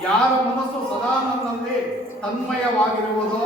ಯಾರ ಮನಸ್ಸು ಸದಾ ನನ್ನಲ್ಲಿ ತನ್ಮಯವಾಗಿರುವುದೋ,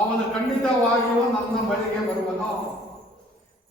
ಅವನು ಖಂಡಿತವಾಗಿಯೂ ನನ್ನ ಬಳಿಗೆ ಬರುವನು.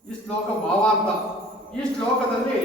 ಈ ಶ್ಲೋಕ ಭಾವಾರ್ಥ. ಈ ಶ್ಲೋಕದಲ್ಲಿ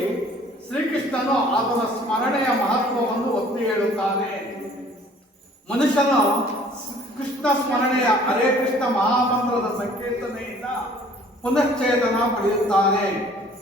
ಶ್ರೀಕೃಷ್ಣನು ಆತನ ಸ್ಮರಣೆಯ ಮಹತ್ವವನ್ನು ಒತ್ತಿ ಹೇಳುತ್ತಾನೆ. ಮನುಷ್ಯನು ಕೃಷ್ಣ ಸ್ಮರಣೆಯ ಹರೇ ಕೃಷ್ಣ ಮಹಾಮಂತ್ರದ ಸಂಕೀರ್ತನೆಯಿಂದ ಪುನಶ್ಚೇತನ ಪಡೆಯುತ್ತಾನೆ.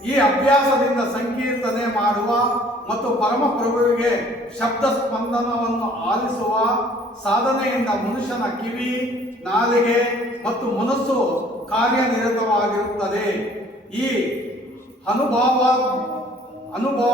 ಈ ಅಭ್ಯಾಸದಿಂದ ಸಂಕೀರ್ತನೆ ಮಾಡುವ ಮತ್ತು ಪರಮ ಪ್ರಭುವಿಗೆ ಶಬ್ದ ಸ್ಪಂದನವನ್ನು ಆಲಿಸುವ ಸಾಧನೆಯಿಂದ ಮನುಷ್ಯನ ಕಿವಿ, ನಾಲಿಗೆ ಮತ್ತು ಮನಸ್ಸು ಕಾರ್ಯನಿರತವಾಗಿರುತ್ತದೆ. ಈ ಅನುಭವ ಅನುಭವ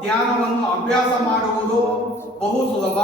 ಧ್ಯಾನವನ್ನು ಅಭ್ಯಾಸ ಮಾಡುವುದು ಬಹು ಸುಲಭ.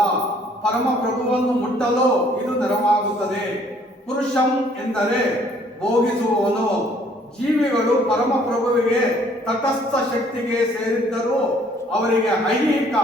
ಪರಮ ಪ್ರಭುವನ್ನು ಮುಟ್ಟಲು ಇದು ನೆರವಾಗುತ್ತದೆ. ಪುರುಷಂ ಎಂದರೆ ಭೋಗಿಸುವವನು. ಜೀವಿಗಳು ಪರಮ ಪ್ರಭುವಿಗೆ ತಟಸ್ಥ ಶಕ್ತಿಗೆ ಸೇರಿದ್ದರೂ ಅವರಿಗೆ ಐಹಿಕ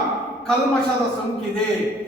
ಕಲ್ಮಶದ ಸೋಂಕಿದೆ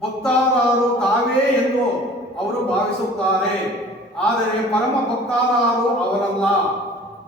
ಭಕ್ತಾರರು ತಾವೇ ಎಂದು ಅವರು ಭಾವಿಸುತ್ತಾರೆ. ಆದರೆ ಪರಮ ಭಕ್ತಾರರು ಅವರಲ್ಲ.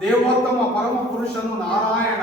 ದೇವೋತ್ತಮ ಪರಮ ಪುರುಷನು ನಾರಾಯಣ.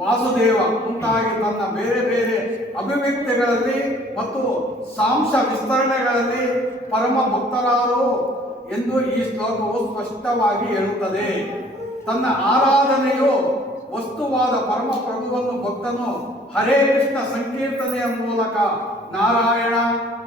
ವಾಸುದೇವ ಮುಂತಾಗಿ ತನ್ನ ಬೇರೆ ಬೇರೆ ಅಭಿವ್ಯಕ್ತಿಗಳಲ್ಲಿ ಮತ್ತು ಸಾಂಶ ವಿಸ್ತರಣೆಗಳಲ್ಲಿ ಪರಮ ಭಕ್ತರಾರು ಎಂದು ಈ ಶ್ಲೋಕವು ಸ್ಪಷ್ಟವಾಗಿ ಹೇಳುತ್ತದೆ. ತನ್ನ ಆರಾಧನೆಯು ವಸ್ತುವಾದ ಪರಮ ಪ್ರಭುವನ್ನು ಭಕ್ತನು ಹರೇ ಕೃಷ್ಣ ಸಂಕೀರ್ತನೆಯ ಮೂಲಕ ನಾರಾಯಣ,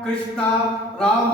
ಕೃಷ್ಣ, ರಾಮ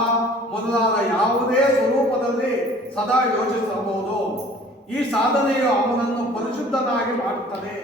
ಮೊದಲಾದ ಯಾವುದೇ ಸ್ವರೂಪದಲ್ಲಿ ಸದಾ ಯೋಚಿಸಬಹುದು. ಈ ಸಾಧನೆಯು ಅವನನ್ನು ಪರಿಶುದ್ಧನಾಗಿ ಮಾಡುತ್ತದೆ.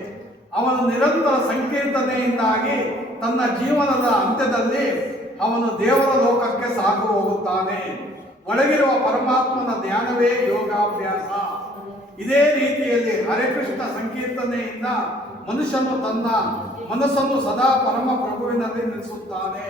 ಅವನ ನಿರಂತರ ಸಂಕೀರ್ತನೆಯಿಂದಾಗಿ ತನ್ನ ಜೀವನದ ಅಂತ್ಯದಲ್ಲಿ ಅವನು ದೇವರ ಲೋಕಕ್ಕೆ ಸಾಗು ಹೋಗುತ್ತಾನೆ. ಒಳಗಿರುವ ಪರಮಾತ್ಮನ ಧ್ಯಾನವೇ ಯೋಗಾಭ್ಯಾಸ. ಇದೇ ರೀತಿಯಲ್ಲಿ ಹರೇಕೃಷ್ಣ ಸಂಕೀರ್ತನೆಯಿಂದ ಮನುಷ್ಯನು ತನ್ನ ಮನಸ್ಸನ್ನು ಸದಾ ಪರಮ ಪ್ರಭುವಿನಲ್ಲಿ ನಿಲ್ಲಿಸುತ್ತಾನೆ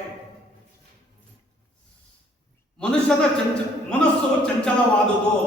ಮನುಷ್ಯನ ಚಂಚ ಮನಸ್ಸು ಚಂಚಲವಾದುದು.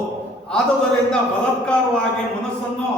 ಆದುದರಿಂದ ಬಲತ್ಕಾರವಾಗಿ ಮನಸ್ಸನ್ನು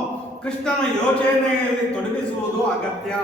ಕೃಷ್ಣನ ಯೋಚನೆಯಲ್ಲಿ ತೊಡಗಿಸುವುದು ಅಗತ್ಯ.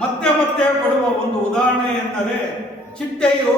ಮತ್ತೆ ಮತ್ತೆ ಕೊಡುವ ಒಂದು ಉದಾಹರಣೆ ಎಂದರೆ ಚಿಟ್ಟೆಯು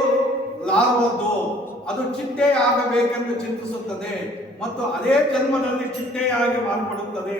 ಲಾರ್ವದ್ದು. ಅದು ಚಿಟ್ಟೆ ಆಗಬೇಕೆಂದು ಚಿಂತಿಸುತ್ತದೆ ಮತ್ತು ಅದೇ ಜನ್ಮದಲ್ಲಿ ಚಿಟ್ಟೆಯಾಗಿ ಮಾರ್ಪಡುತ್ತದೆ.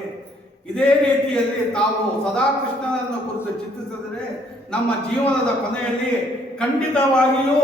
ಇದೇ ರೀತಿಯಲ್ಲಿ ತಾವು ಸದಾ ಕೃಷ್ಣನನ್ನು ಕುರಿತು ಚಿಂತಿಸಿದರೆ ನಮ್ಮ ಜೀವನದ ಕೊನೆಯಲ್ಲಿ ಖಂಡಿತವಾಗಿಯೂ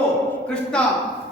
ಕೃಷ್ಣ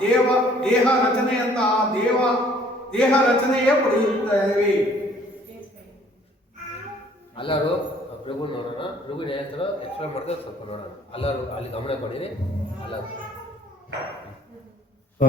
ದೇವ ದೇಹ ರಚನೆಯಂತಹ ದೇವ ದೇಹ ರಚನೆಯೇ ಪಡೆಯುತ್ತೇವೆ ಎಲ್ಲರೂ ಪ್ರಭು ನೋಡೋಣ ಪ್ರಭು ಹೇಳ್ತಾರೋ ಎಕ್ಸ್ಪ್ಲೇನ್ ಮಾಡ್ತಾರೆ ಸ್ವಲ್ಪ ನೋಡೋಣ. ಎಲ್ಲರೂ ಅಲ್ಲಿ ಗಮನ ಕೊಡಿರಿ ಎಲ್ಲರೂ ಸೊ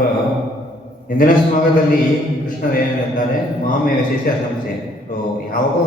ಇಂದಿನ ಶ್ಲೋಕದಲ್ಲಿ ಕೃಷ್ಣರು ಏನಂತಾರೆ ಹೇಳ್ತಾರೆ? ಮಾಮೇವ ಶಿಷ್ಯ ಸಂಶಯ ಸೊ ಯಾವಾಗೋ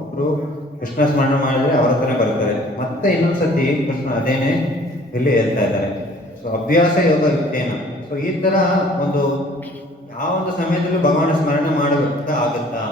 ಒಬ್ಬರು ಕೃಷ್ಣ ಸ್ಮರಣ ಮಾಡಿದ್ರೆ ಅವರ ಹತ್ರ ಬರ್ತಾರೆ ಮತ್ತೆ ಇನ್ನೊಂದ್ಸತಿ ಕೃಷ್ಣ ಅದೇನೆ ಇಲ್ಲಿ ಹೇಳ್ತಾ ಇದ್ದಾರೆ. ಸೊ ಅಭ್ಯಾಸ ಯೋಗ ವಿತ್ತೇನ ಸೊ ಈ ತರ ಒಂದು ಯಾವ ಒಂದು ಸಮಯದಲ್ಲೂ ಭಗವಾನ ಸ್ಮರಣೆ ಮಾಡಬೇಕಂತ ಆಗುತ್ತಾ?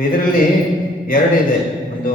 ಇದರಲ್ಲಿ ಎರಡಿದೆ ಒಂದು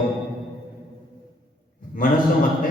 ಮನಸ್ಸು ಮತ್ತೆ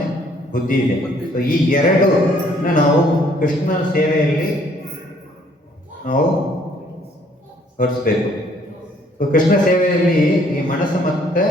ಬುದ್ಧಿ ಇದೆ. ಸೊ ಈ ಎರಡು ನಾವು ಕೃಷ್ಣನ ಸೇವೆಯಲ್ಲಿ ನಾವು ಹೊರಿಸ್ಬೇಕು ಸೊ ಕೃಷ್ಣ ಸೇವೆಯಲ್ಲಿ ಈ ಮನಸ್ಸು ಮತ್ತೆ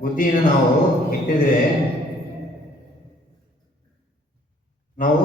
ಬುದ್ಧಿನ ನಾವು ಇಟ್ಟಿದ್ರೆ ನಾವು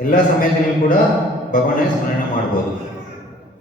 ಎಲ್ಲ ಸಮಯದಲ್ಲೂ ಕೂಡ ಭಗವಾನ ಸ್ಮರಣೆ ಮಾಡ್ಬೋದು.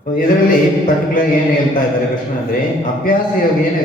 ಸೊ ಇದರಲ್ಲಿ ಪರ್ಟಿಕ್ಯುಲರ್ ಏನು ಹೇಳ್ತಾ ಇದ್ದಾರೆ ಕೃಷ್ಣ ಅಂದರೆ, ಅಭ್ಯಾಸ ಯೋಗ ಏನು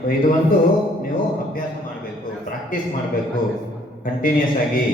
ಸೊ ಇದು ಒಂದು ನೀವು ಅಭ್ಯಾಸ ಮಾಡಬೇಕು ಪ್ರಾಕ್ಟೀಸ್ ಮಾಡಬೇಕು ಕಂಟಿನ್ಯೂಸ್ ಆಗಿ.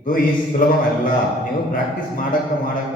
ಇದು ಈ ಸುಲಭವಲ್ಲ. ನೀವು ಪ್ರಾಕ್ಟೀಸ್ ಮಾಡಕ್ಕ ಮಾಡಕ್ಕ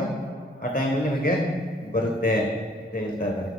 ಆ ಟೈಮಲ್ಲಿ ನಿಮಗೆ ಬರುತ್ತೆ ಅಂತ ಹೇಳ್ತಾ ಇದ್ದಾರೆ.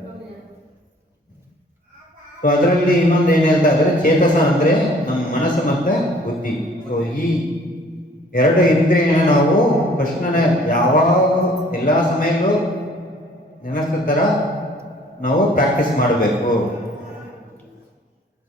ಸೊ ಅದರಲ್ಲಿ ಇನ್ನೊಂದು ಏನು ಹೇಳ್ತಾ ಇದ್ದಾರೆ, ಚೇತಸ ಅಂದರೆ ನಮ್ಮ ಮನಸ್ಸು ಮತ್ತೆ ಬುದ್ಧಿ. ಸೊ ಈ ಎರಡು ಇಂದ್ರಿಯನ ನಾವು ಕೃಷ್ಣನ ಯಾವಾಗ ಎಲ್ಲ ಸಮಯದಲ್ಲೂ ನೆನೆಸ್ತ ಥರ ನಾವು ಪ್ರಾಕ್ಟೀಸ್ ಮಾಡಬೇಕು.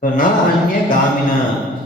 ಸೊ ನಾ ಅನ್ಯ ಗಾಮಿನ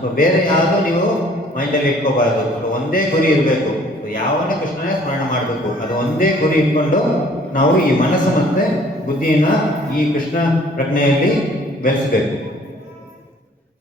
ಸೊ ಬೇರೆ ಯಾವುದು ನೀವು ಮೈಂಡಲ್ಲಿ ಇಟ್ಕೋಬಾರ್ದು. ಸೊ ಒಂದೇ ಗುರಿ ಇರಬೇಕು. ಯಾವಾಗ ಕೃಷ್ಣನೇ ಸ್ಮರಣೆ ಮಾಡಬೇಕು. ಅದು ಒಂದೇ ಗುರಿ ಇಟ್ಕೊಂಡು ನಾವು ಈ ಮನಸ್ಸು ಮತ್ತೆ ಬುದ್ಧಿಯನ್ನ ಈ ಕೃಷ್ಣ ಪ್ರಜ್ಞೆಯಲ್ಲಿ ಬೆಳೆಸಬೇಕು.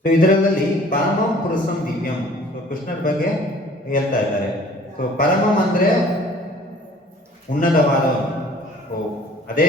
ಸೊ ಇದರಲ್ಲಿ ಪರಮ ಪುರುಷಂ ದಿವ್ಯಂ. ಸೊ ಕೃಷ್ಣರ ಬಗ್ಗೆ ಹೇಳ್ತಾ ಇದ್ದಾರೆ. ಸೊ ಪರಮಂ ಅಂದ್ರೆ ಉನ್ನತವಾದ ಓ ಅದೇ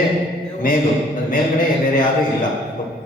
ಮೇಲು ಮೇಲ್ಗಡೆ ಬೇರೆ ಯಾರು ಇಲ್ಲ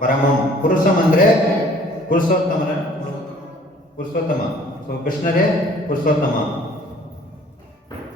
ಪರಮಂ ಪುರುಷಂ ಅಂದ್ರೆ ಪುರುಷೋತ್ತಮನ ಪುರುಷೋತ್ತಮ ಸೊ ಕೃಷ್ಣರೇ ಪುರುಷೋತ್ತಮ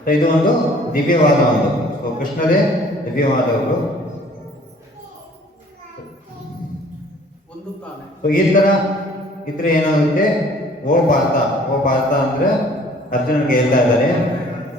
ಸೊ ಇದು ಒಂದು ದಿವ್ಯವಾದ ಒಂದು. ಸೊ ಕೃಷ್ಣರೇ ದಿವ್ಯವಾದವರು ಸೊ ಈ ತರ ಇದ್ರೆ ಏನಾಗುತ್ತೆ ಓ ಭಾರತ ಓ ಭಾರತ ಅಂದ್ರೆ ಅರ್ಜುನನಿಗೆ ಹೇಳ್ತಾ ಇದ್ದಾರೆ.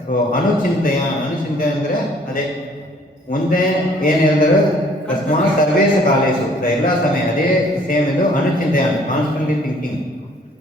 ಸೊ ಅನುಚಿಂತೆಯ ಅನುಚಿಂತೆ ಅಂದ್ರೆ ಅದೇ. ಮುಂದೆ ಏನು ಹೇಳ್ತಾರೆ? ಅಸ್ಮಾ ಸರ್ವೇಶ ಕಾಲೇಜು ಎಲ್ಲ ಸಮಯ ಅದೇ ಸೇಮ್ ಇದು ಅನುಚಿಂತೆಯ ಕಾನ್ಸ್ಟೆಂಟ್ಲಿ ಥಿಂಕಿಂಗ್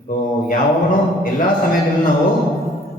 ಸೊ ಯಾವನು ಎಲ್ಲ ಸಮಯದಲ್ಲಿ ನಾವು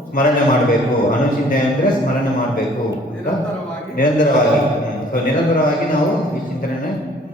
ಸ್ಮರಣೆ ಮಾಡಬೇಕು. ಅನುಚಿಂತೆ ಅಂದ್ರೆ ಸ್ಮರಣೆ ಮಾಡಬೇಕು. ನಿರಂತರವಾಗಿ. ನಿರಂತರವಾಗಿ. ಸೊ ನಿರಂತರವಾಗಿ ನಾವು ಈ ಚಿಂತನೆ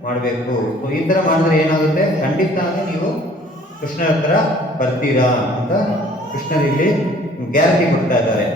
ಮಾಡಬೇಕು. ಸೊ ಈ ಥರ ಮಾಡಿದ್ರೆ ಏನಾಗುತ್ತೆ? ಖಂಡಿತ ನೀವು ಕೃಷ್ಣರ ಹತ್ರ ಬರ್ತೀರಾ ಅಂತ ಕೃಷ್ಣರಿಲ್ಲಿ ಗ್ಯಾರಂಟಿ ಕೊಡ್ತಾ ಇದ್ದಾರೆ.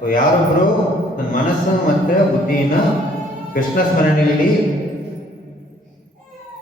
ಸೊ ಯಾರೊಬ್ಬರು ನನ್ನ ಮನಸ್ಸು ಮತ್ತು ಬುದ್ಧಿಯನ್ನು ಕೃಷ್ಣ ಸ್ಮರಣೆಯಲ್ಲಿ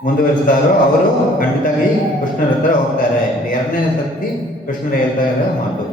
ಮುಂದುವರಿಸ್ತಾರೋ ಅವರು ಖಂಡಿತವಾಗಿ ಕೃಷ್ಣರ ಹತ್ರ ಹೋಗ್ತಾರೆ. ಎರಡನೇ ಸತಿ ಕೃಷ್ಣರ ಹೇಳ್ತಾ ಇರೋ ಮಾತು.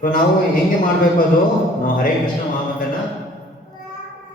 ಸೊ ನಾವು ಹೆಂಗೆ ಮಾಡಬೇಕು ಅದು? ನಾವು ಹರೇ ಕೃಷ್ಣ ಮಹಾಮಂತ್ರನ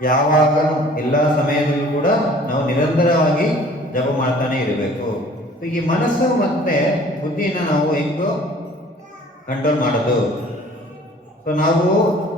ಯಾವಾಗ ಎಲ್ಲ ಸಮಯದಲ್ಲೂ ಕೂಡ ನಾವು ನಿರಂತರವಾಗಿ ಜಪ ಮಾಡ್ತಾನೆ ಇರಬೇಕು. ಈ ಮನಸ್ಸು ಮತ್ತೆ ಬುದ್ಧಿನ ನಾವು ಹೆಂಗೋ ಕಂಟ್ರೋಲ್ ಮಾಡೋದು. ಸೊ ನಾವು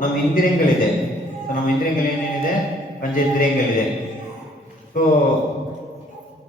ನಮ್ಮ ಇಂದ್ರಿಯಗಳಿದೆ. ಸೊ ನಮ್ಮ ಇಂದ್ರಿಯಗಳು ಏನೇನಿದೆ? ಪಂಚೇಂದ್ರಿಯಗಳಿದೆ. ಸೊ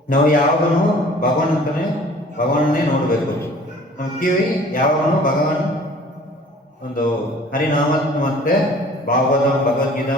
ನಾವು ಯಾವಾಗಲೂ ಭಗವಾನ್ ಅಂತಾನೆ ಭಗವಾನನ್ನೇ ನೋಡಬೇಕು. ನಮ್ಮ ಕಿವಿ ಯಾವಾಗಲೂ ಭಗವಾನ್ ಒಂದು ಹರಿನಾಮ ಮತ್ತೆ ಭಾಗವತ, ಭಗವದ್ಗೀತ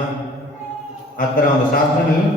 ಆ ಥರ ಒಂದು ಶಾಸ್ತ್ರದಲ್ಲಿ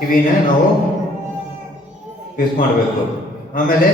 ಕಿವಿನ ನಾವು ಯೂಸ್ ಮಾಡಬೇಕು. ಆಮೇಲೆ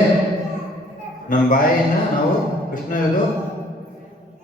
ನಮ್ಮ ಬಾಯಿನ ನಾವು ಕೃಷ್ಣರದು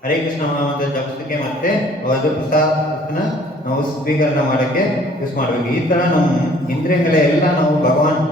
ಹರೇ ಕೃಷ್ಣ ಮಹಾಮಂತ್ರ ಜಪಿಸೋಕ್ಕೆ ಮತ್ತೆ ಅದು ಪ್ರಸಾದನ ನಾವು ಸ್ವೀಕರಣ ಮಾಡೋಕ್ಕೆ ಯೂಸ್ ಮಾಡಬೇಕು. ಈ ಥರ ನಮ್ಮ ಇಂದ್ರಿಯಗಳೆಲ್ಲ ನಾವು ಭಗವಾನ್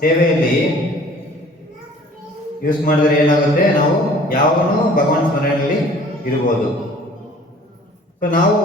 ಸೇವೆಯಲ್ಲಿ ಯೂಸ್ ಮಾಡಿದ್ರೆ ಏನಾಗುತ್ತೆ? ನಾವು ಯಾವನು ಭಗವಾನ್ ಸ್ಮರಣೆಯಲ್ಲಿ ಇರ್ಬೋದು. ಸೊ ನಾವು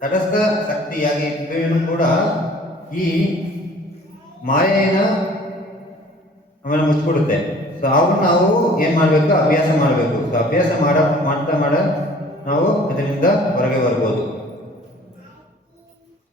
ತಟಸ್ಥ ಶಕ್ತಿಯಾಗಿ ಇದ್ರೂ ಕೂಡ ಈ ಮಾಯೆಯನ್ನು ಆಮೇಲೆ ಮುಚ್ಚಿಬಿಡುತ್ತೆ. ಸೊ ಅವನ್ನ ನಾವು ಏನು ಮಾಡಬೇಕು? ಅಭ್ಯಾಸ ಮಾಡಬೇಕು. ಸೊ ಅಭ್ಯಾಸ ಮಾಡ, ಮಾಡ್ತಾ ಮಾಡ ನಾವು ಅದರಿಂದ ಹೊರಗೆ ಬರ್ಬೋದು.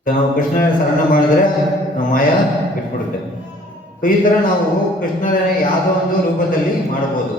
ನಾವು ಕೃಷ್ಣ ಶರಣ ಮಾಡಿದ್ರೆ ನಾವು ಮಾಯ ಬಿಟ್ಬಿಡುತ್ತೆ. ಈ ತರ ನಾವು ಕೃಷ್ಣನ ಯಾವುದೋ ಒಂದು ರೂಪದಲ್ಲಿ ಮಾಡಬಹುದು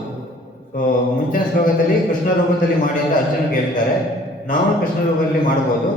ಸೊ ಮುಂಚಿನ ಶ್ಲೋಕದಲ್ಲಿ ಕೃಷ್ಣ ರೂಪದಲ್ಲಿ ಮಾಡಿ ಅಂತ ಅರ್ಜುನ್ ಹೇಳ್ತಾರೆ ನಾವು ಕೃಷ್ಣ ರೂಪದಲ್ಲಿ ಮಾಡಬಹುದು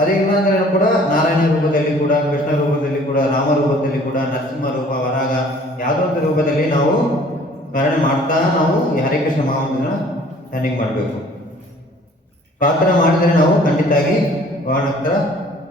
ಅದೇ ಇಲ್ಲಾಂದ್ರೆ ಕೂಡ ನಾರಾಯಣ ರೂಪದಲ್ಲಿ ಕೂಡ, ಕೃಷ್ಣ ರೂಪದಲ್ಲಿ ಕೂಡ, ರಾಮ ರೂಪದಲ್ಲಿ ಕೂಡ, ನರಸಿಂಹ ರೂಪ, ವರಾಗ, ಯಾವುದೋ ಒಂದು ರೂಪದಲ್ಲಿ ನಾವು ಸ್ಮರಣೆ ಮಾಡ್ತಾ ನಾವು ಹರೇ ಕೃಷ್ಣ ಮಹಾಮಂತ್ರನ ಧ್ಯಾನಿಂಗ್ ಮಾಡಬೇಕು. ಪ್ರಾರ್ಥನೆ ಮಾಡಿದರೆ ನಾವು ಖಂಡಿತಾಗಿ ಹತ್ರ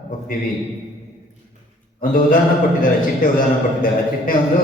ಹೋಗ್ತೀವಿ. ಒಂದು ಉದಾಹರಣೆ ಕೊಟ್ಟಿದ್ದಾರೆ ಚಿಟ್ಟೆ ಉದಾಹರಣೆ ಕೊಟ್ಟಿದ್ದಾರೆ. ಚಿಟ್ಟೆ ಒಂದು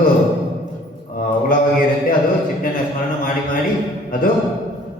ಆ, ಇರುತ್ತೆ. ಅದು ಚಿಟ್ಟೆನ ಸ್ಮರಣೆ ಮಾಡಿ ಮಾಡಿ ಅದು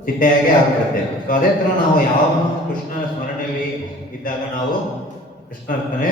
ಚಿಟ್ಟೆಯಾಗೆ ಆಗ್ಬಿಡುತ್ತೆ. ಸೊ ಅದೇ ಥರ ನಾವು ಯಾವ ಕೃಷ್ಣನ ಸ್ಮರಣೆಯಲ್ಲಿ ಇದ್ದಾಗ ನಾವು ಕೃಷ್ಣ ಹತ್ರನೇ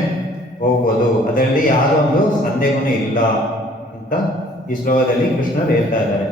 ಹೋಗ್ಬೋದು. ಅದರಲ್ಲಿ ಯಾರೋ ಒಂದು ಸಂದೇಹನೇ ಇಲ್ಲ ಅಂತ ಈ ಶ್ಲೋಕದಲ್ಲಿ ಕೃಷ್ಣರು ಹೇಳ್ತಾ ಇದ್ದಾರೆ.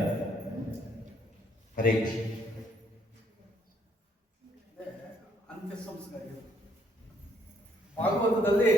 ಹರೇ ಕೃಷ್ಣ. ಅಂತ್ಯ ಸಂಸ್ಕಾರ. ಭಾಗವತದಲ್ಲಿ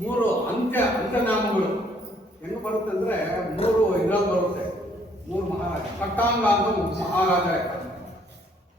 ಮೂರು ಅಂತ್ಯ ಅಂತ್ಯನಾಮಗಳು. ಹೆಂಗ್ ಬರುತ್ತೆ ಅಂದ್ರೆ ಮೂರು ಇದ್ರಲ್ಲಿ ಬರುತ್ತೆ. ಮೂರು ಮಹಾರಾಜ. ಕಟ್ಟಾಂಗ ಅಂತ ಮಹಾರಾಜ.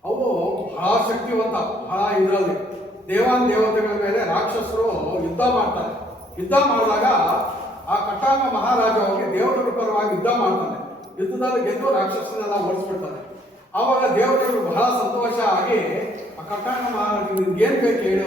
ಅವು ಬಹಳ ಶಕ್ತಿವಂತ, ಬಹಳ ಇದರಲ್ಲಿ. ದೇವಾನ್ ದೇವತೆಗಳ ಮೇಲೆ ರಾಕ್ಷಸರು ಯುದ್ಧ ಮಾಡ್ತಾರೆ. ಯುದ್ಧ ಮಾಡಿದಾಗ ಆ ಕಟ್ಟಾಂಗ ಮಹಾರಾಜ ಅವರಿಗೆ ದೇವರ ಪರವಾಗಿ ಯುದ್ಧ ಮಾಡ್ತಾನೆ. ಯುದ್ಧದಲ್ಲಿ ಗೆದ್ದು ರಾಕ್ಷಸನೆಲ್ಲ ಓಡಿಸ್ಬಿಡ್ತಾನೆ. ಆವಾಗ ದೇವರಿಗೆ ಬಹಳ ಸಂತೋಷ ಆಗಿ ಆ ಕಟ್ಟಾಂಗ ಮಹಾರಾಜ ನಿಮ್ಗೆ ಏನ್ ಬೇಕು ಹೇಳಿ